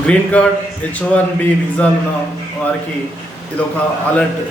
Green card H one B వీసాలు ఉన్న వారికి ఇది ఒక అలర్ట్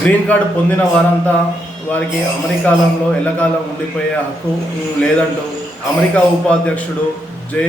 గ్రీన్ కార్డు పొందిన వారంతా వారికి అమెరికాలంలో ఎల్లకాలం ఉండిపోయే హక్కు లేదంటూ అమెరికా ఉపాధ్యక్షుడు జే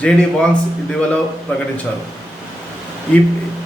జేడి బాన్స్ ఇటీవల ప్రకటించారు. ఈ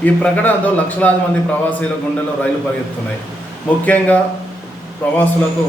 ఈ ప్రకటనతో లక్షలాది మంది ప్రవాసీల గుండెలో రైలు పరిగెత్తున్నాయి ముఖ్యంగా ప్రవాసులకు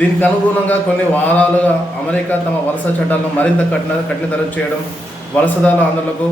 దీనికి అనుగుణంగా కొన్ని వారాలుగా అమెరికా తమ వలస చట్టాలను మరింత కఠిన కఠినతరం చేయడం వలసదారుల ఆందోళనకు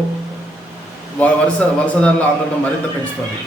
వలస వలసదారుల ఆందోళన మరింత పెంచుతుంది.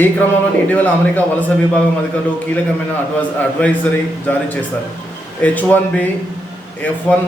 ఈ క్రమంలో ఇటీవల అమెరికా వలస విభాగం అధికారులు కీలకమైన అడ్వైజ్ అడ్వైజరీ జారీ చేశారు. H one B F one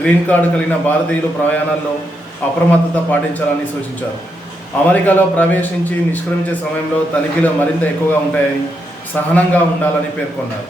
green card కలిగిన భారతీయులు ప్రయాణాల్లో అప్రమత్తత పాటించాలని సూచించారు. అమెరికాలో ప్రవేశించి నిష్క్రమించే సమయంలో తనిఖీలు మరింత ఎక్కువగా ఉంటాయని సహనంగా ఉండాలని పేర్కొన్నారు.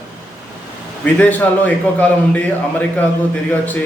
విదేశాల్లో ఎక్కువ కాలం ఉండి అమెరికాకు తిరిగి వచ్చి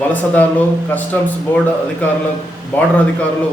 వలసదారులు కస్టమ్స్ బోర్డు అధికారులు బార్డర్ అధికారులు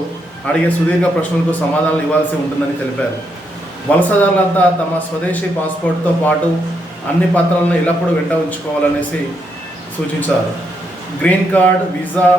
అడిగే సుదీర్ఘ ప్రశ్నలకు సమాధానాలు ఇవ్వాల్సి ఉంటుందని తెలిపారు. వలసదారులంతా తమ స్వదేశీ పాస్పోర్ట్తో పాటు అన్ని పత్రాలను ఎల్లప్పుడూ వెంట ఉంచుకోవాలనేసి సూచించారు. Green card visa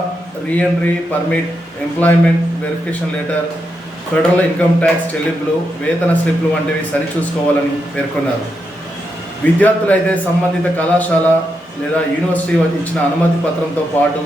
reentry permit employment verification letter federal income tax చెల్లింపులు వేతన స్లిప్లు వంటివి సరిచూసుకోవాలని పేర్కొన్నారు. విద్యార్థులైతే సంబంధిత కళాశాల లేదా యూనివర్సిటీ ఇచ్చిన అనుమతి పత్రంతో పాటు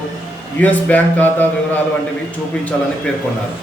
యుఎస్ బ్యాంక్ ఖాతా వివరాలు వంటివి చూపించాలని పేర్కొన్నారు.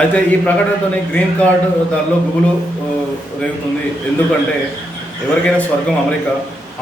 అయితే ఈ ప్రకటనతోనే గ్రీన్ కార్డు దానిలో గుబులు రేగుతుంది. ఎందుకంటే ఎవరికైనా స్వర్గం అమెరికా.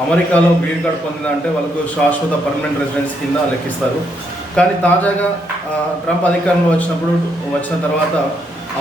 అమెరికాలో గ్రీన్ కార్డు పొందిందంటే వాళ్ళకు శాశ్వత పర్మనెంట్ రెసిడెన్స్ కింద లెక్కిస్తారు. కానీ తాజాగా ట్రంప్ అధికారంలో వచ్చినప్పుడు వచ్చిన తర్వాత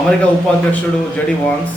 అమెరికా ఉపాధ్యక్షుడు జెడి వాన్స్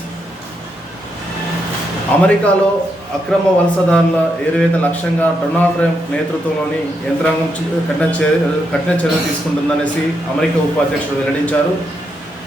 అమెరికాలో అక్రమ వలసదారుల ఏరువేత లక్ష్యంగా డొనాల్డ్ ట్రంప్ నేతృత్వంలోని యంత్రాంగం కఠిన చర్య- కఠిన చర్యలు తీసుకుంటుందనేసి అమెరికా ఉపాధ్యక్షుడు వెల్లడించారు.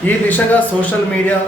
ఈ దిశగా సోషల్ మీడియా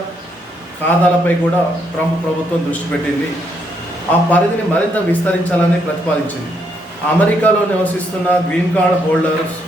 ఖాతాలపై కూడా ట్రంప్ ప్రభుత్వం దృష్టి పెట్టింది. ఆ పరిధిని మరింత విస్తరించాలని ప్రతిపాదించింది. అమెరికాలో నివసిస్తున్న గ్రీన్ కార్డ్ హోల్డర్స్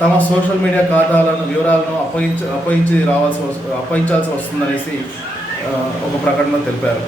తమ సోషల్ మీడియా ఖాతాలను వివరాలను అప్పగించ అప్పగించి రావాల్సి అప్పగించాల్సి వస్తుందనేసి ఒక ప్రకటన తెలిపారు.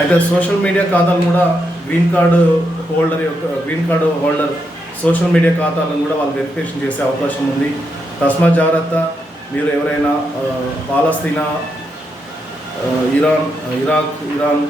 అయితే సోషల్ మీడియా ఖాతాలు కూడా గ్రీన్ కార్డు హోల్డర్ యొక్క green card holder social media ఖాతాలను కూడా వాళ్ళు వెరిఫికేషన్ చేసే అవకాశం ఉంది. తస్మా జాగ్రత్త మీరు ఎవరైనా పాలస్తీనా Iran Iraq Iran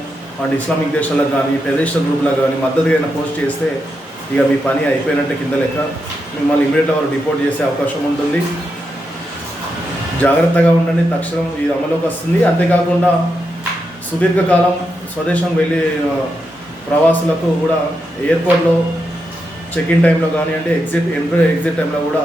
and Islamic దేశాలకు కానీ టెర్రరిస్టల్ గ్రూప్లకు కానీ మద్దతుగా అయినా పోస్ట్ చేస్తే ఇక మీ పని అయిపోయినట్టే కింద లెక్క మిమ్మల్ని ఇమీడియట్ వారు డిపోర్ట్ చేసే అవకాశం ఉంటుంది. జాగ్రత్తగా ఉండండి. తక్షణం ఇది అమలులోకి వస్తుంది. అంతేకాకుండా సుదీర్ఘకాలం స్వదేశం వెళ్ళి ప్రవాసులకు కూడా ఎయిర్పోర్ట్లో చెక్ ఇన్ టైంలో కానివ్వండి ఎగ్జిట్ ఎంట్రీ ఎగ్జిట్ టైంలో కూడా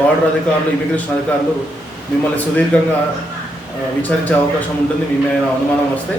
బార్డర్ అధికారులు ఇమిగ్రేషన్ అధికారులు మిమ్మల్ని సుదీర్ఘంగా విచారించే అవకాశం ఉంటుంది. మీ అనుమానం వస్తే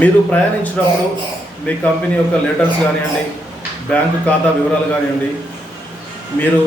మీరు ప్రయాణించినప్పుడు మీ కంపెనీ యొక్క లెటర్స్ కానివ్వండి బ్యాంకు ఖాతా వివరాలు కానివ్వండి మీరు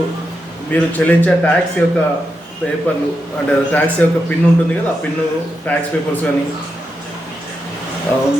మీరు చెల్లించే ట్యాక్స్ యొక్క పేపర్లు అంటే ట్యాక్స్ యొక్క పిన్ ఉంటుంది కదా ఆ పిన్ ట్యాక్స్ పేపర్స్ కానీ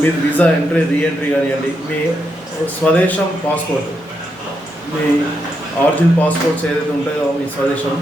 మీరు వీసా ఎంట్రీ రీఎంట్రీ కానివ్వండి మీ స్వదేశం పాస్పోర్ట్ మీ ఆరిజిన్ పాస్పోర్ట్స్ ఏదైతే ఉంటాయో మీ స్వదేశం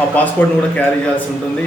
ఆ పాస్పోర్ట్ని కూడా క్యారీ చేయాల్సి ఉంటుంది.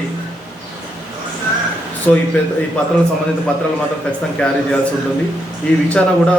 సో ఈ పెద్ద ఈ పత్రాలకు సంబంధించిన పత్రాలు మాత్రం ఖచ్చితంగా క్యారీ చేయాల్సి ఉంటుంది. ఈ విచారణ కూడా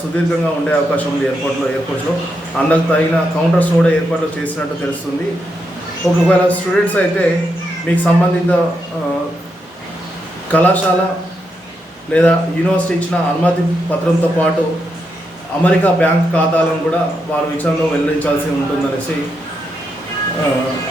సుదీర్ఘంగా ఉండే అవకాశం ఉంది ఎయిర్పోర్ట్లో ఎయిర్పోర్ట్లో అందరికి తగిన కౌంటర్స్ కూడా ఏర్పాట్లు చేసినట్టు తెలుస్తుంది. ఒకవేళ స్టూడెంట్స్ అయితే మీకు సంబంధిత కళాశాల లేదా యూనివర్సిటీ ఇచ్చిన అనుమతి పత్రంతో పాటు అమెరికా బ్యాంక్ ఖాతాలను కూడా వారు విచారణలో వెల్లడించాల్సి ఉంటుందనేసి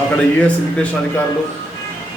అక్కడ యుఎస్ ఇమిగ్రేషన్ అధికారులు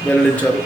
వెల్లడించారు.